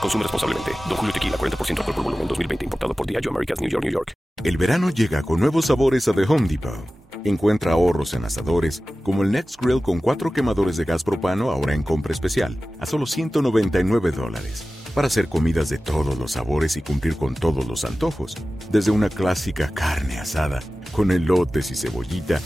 Consume responsablemente. Don Julio Tequila, 40% alcohol por volumen, 2020. Importado por Diageo Americas, New York, New York. El verano llega con nuevos sabores a The Home Depot. Encuentra ahorros en asadores, como el Next Grill con cuatro quemadores de gas propano ahora en compra especial, a solo 199 dólares. Para hacer comidas de todos los sabores y cumplir con todos los antojos. Desde una clásica carne asada, con elotes y cebollita,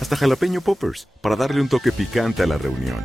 hasta jalapeño poppers, para darle un toque picante a la reunión.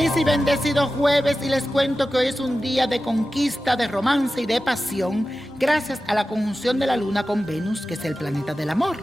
Feliz y bendecido jueves y les cuento que hoy es un día de conquista, de romance y de pasión gracias a la conjunción de la luna con Venus, que es el planeta del amor.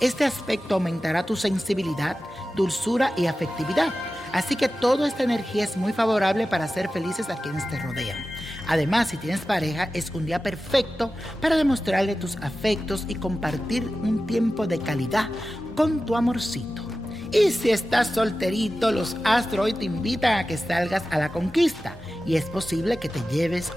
Este aspecto aumentará tu sensibilidad, dulzura y afectividad. Así que toda esta energía es muy favorable para ser felices a quienes te rodean. Además, si tienes pareja, es un día perfecto para demostrarle tus afectos y compartir un tiempo de calidad con tu amorcito. Y si estás solterito, los astros hoy te invitan a que salgas a la conquista y es posible que te lleves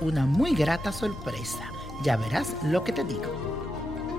una muy grata sorpresa. Ya verás lo que te digo.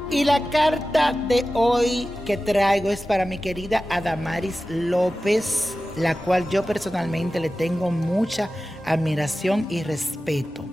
Y la carta de hoy que traigo es para mi querida Adamaris López, la cual yo personalmente le tengo mucha admiración y respeto.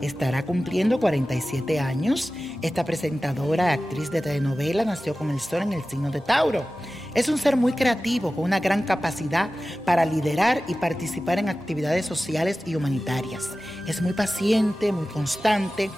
Estará cumpliendo 47 años. Esta presentadora, actriz de telenovela, nació con el sol en el signo de Tauro. Es un ser muy creativo, con una gran capacidad para liderar y participar en actividades sociales y humanitarias. Es muy paciente, muy constante,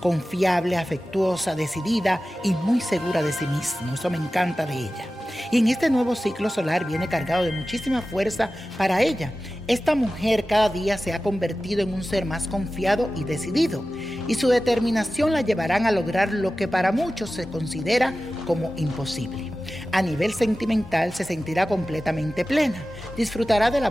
confiable, afectuosa, decidida y muy segura de sí mismo. Eso me encanta de ella. Y en este nuevo ciclo solar viene cargado de muchísima fuerza para ella. Esta mujer cada día se ha convertido en un ser más confiado y decidido. Y su determinación la llevarán a lograr lo que para muchos se considera como imposible. A nivel sentimental se sentirá completamente plena. Disfrutará de la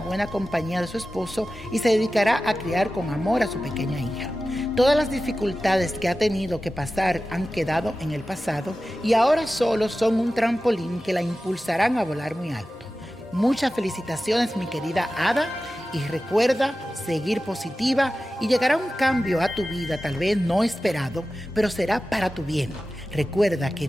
buena compañía de su esposo y se dedicará a criar con amor a su pequeña hija. Todas las dificultades que ha tenido que pasar han quedado en el pasado y ahora solo son un trampolín que la impulsarán a volar muy alto. Muchas felicitaciones mi querida Ada y recuerda seguir positiva y llegará un cambio a tu vida tal vez no esperado, pero será para tu bien. Recuerda que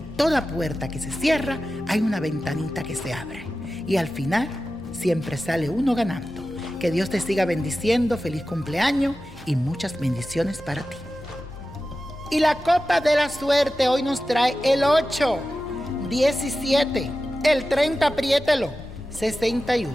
toda puerta que se cierra hay una ventanita que se abre y al final siempre sale uno ganando. Que Dios te siga bendiciendo, feliz cumpleaños y muchas bendiciones para ti. Y la copa de la suerte hoy nos trae el 8, 17, el 30, apriételo, 61,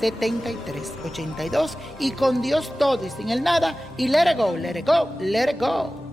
73, 82 y con Dios todo y sin el nada y let it go, let it go, let it go.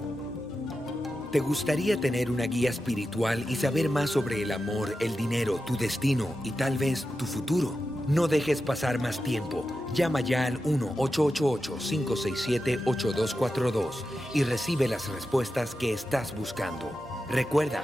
¿Te gustaría tener una guía espiritual y saber más sobre el amor, el dinero, tu destino y tal vez tu futuro? No dejes pasar más tiempo. Llama ya al 1-888-567-8242 y recibe las respuestas que estás buscando. Recuerda,